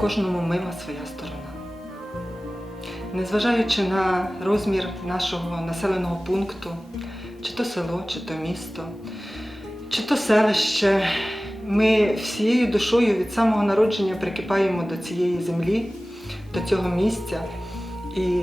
кожному мила своя сторона. Незважаючи на розмір нашого населеного пункту, чи то село, чи то місто, чи то селище, ми всією душою від самого народження прикипаємо до цієї землі, до цього місця і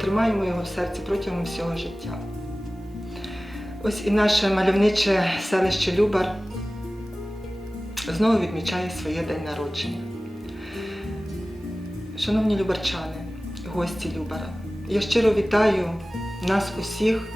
тримаємо його в серці протягом всього життя. Ось і наше мальовниче селище Любар знову відмічає своє день народження. Шановні любарчани, гості Любара, я щиро вітаю нас усіх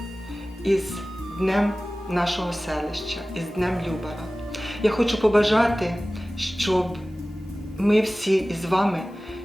із Днем нашого селища, із Днем Любара. Я хочу побажати, щоб ми всі із вами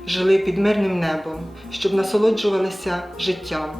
жили під мирним небом, щоб насолоджувалися життям,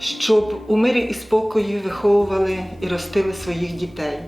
щоб у мирі і спокої виховували і ростили своїх дітей,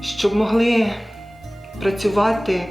щоб могли працювати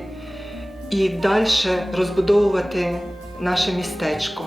і далі розбудовувати наше містечко,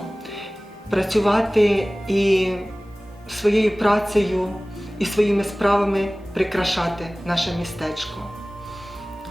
працювати і своєю працею і своїми справами прикрашати наше містечко.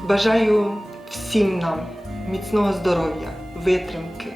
Бажаю всім нам міцного здоров'я, витримки,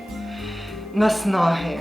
наснаги.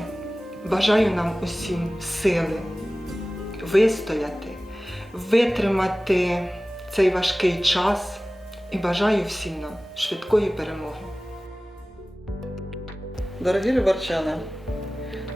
Бажаю нам усім сили вистояти, витримати цей важкий час і бажаю всім нам швидкої перемоги. Дорогі любарчани,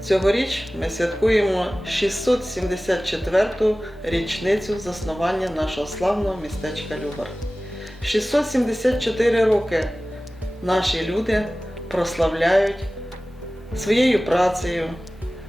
цьогоріч ми святкуємо 674-ту річницю заснування нашого славного містечка Любар. 674 роки наші люди прославляють своєю працею,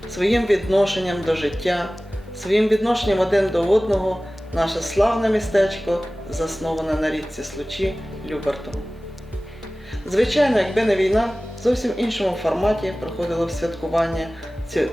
своїм відношенням до життя, своїм відношенням один до одного наше славне містечко, засноване на річці Случі Любартом. Звичайно, якби не війна, в зовсім іншому форматі проходило б святкування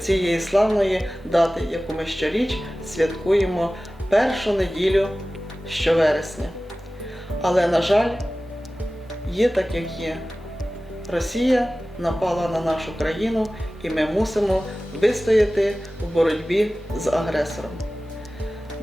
цієї славної дати, яку ми щоріч святкуємо першу неділю щовересня. Але, на жаль, є так, як є. Росія напала на нашу країну, і ми мусимо вистояти в боротьбі з агресором.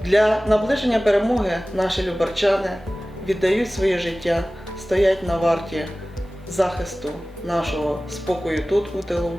Для наближення перемоги наші любарчани віддають своє життя, стоять на варті захисту нашого спокою тут у тилу,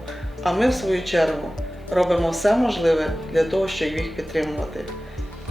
а ми, в свою чергу, робимо все можливе для того, щоб їх підтримувати.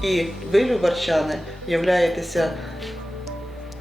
І ви, любарчани, являєтеся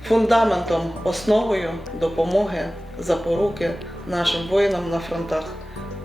фундаментом, основою допомоги, запоруки нашим воїнам на фронтах.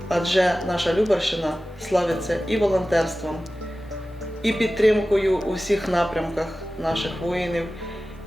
Адже наша Любарщина славиться і волонтерством, і підтримкою у всіх напрямках наших воїнів,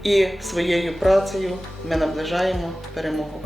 і своєю працею ми наближаємо перемогу.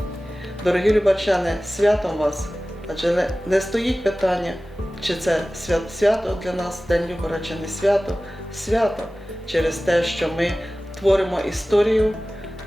Дорогі любарчани, святом вас! Адже не- стоїть питання, чи це свя- свято для нас, День Любара, чи не свято. Свято через те, що ми творимо історію,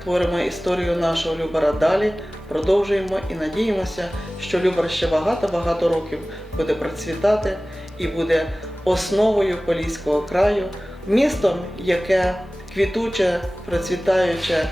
творимо історію нашого Любара далі, продовжуємо і надіємося, що Любар ще багато-багато років буде процвітати і буде основою Поліського краю, містом, яке квітуче, процвітаюче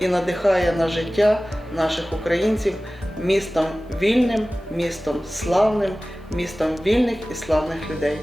і надихає на життя наших українців містом вільним, містом славним, містом вільних і славних людей.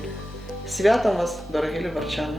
Святом вас, дорогі любарчани!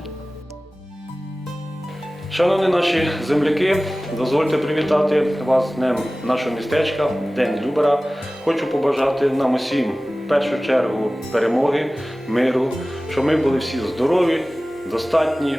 Шановні наші земляки, дозвольте привітати вас з Днем нашого містечка, День Любера. Хочу побажати нам усім в першу чергу перемоги, миру, щоб ми були всі здорові, достатні.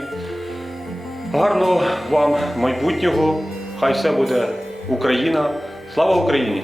Гарного вам майбутнього. Хай все буде Україна. Слава Україні!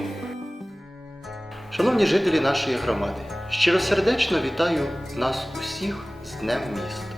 Шановні жителі нашої громади, щиросердечно вітаю нас усіх з Днем міста.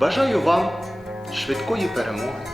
Бажаю вам швидкої перемоги,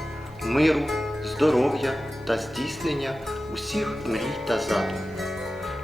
миру, здоров'я та здійснення усіх мрій та задумів.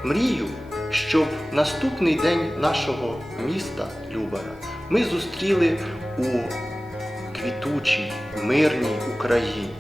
Мрію, щоб наступний день нашого міста Любара ми зустріли у квітучій, мирній Україні,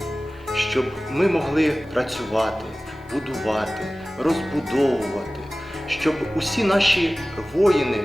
щоб ми могли працювати, будувати, розбудовувати, щоб усі наші воїни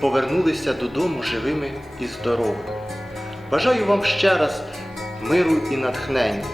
повернулися додому живими і здоровими. Бажаю вам ще раз миру і натхнення,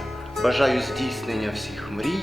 бажаю здійснення всіх мрій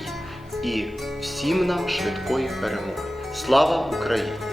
і всім нам швидкої перемоги. Слава Україні!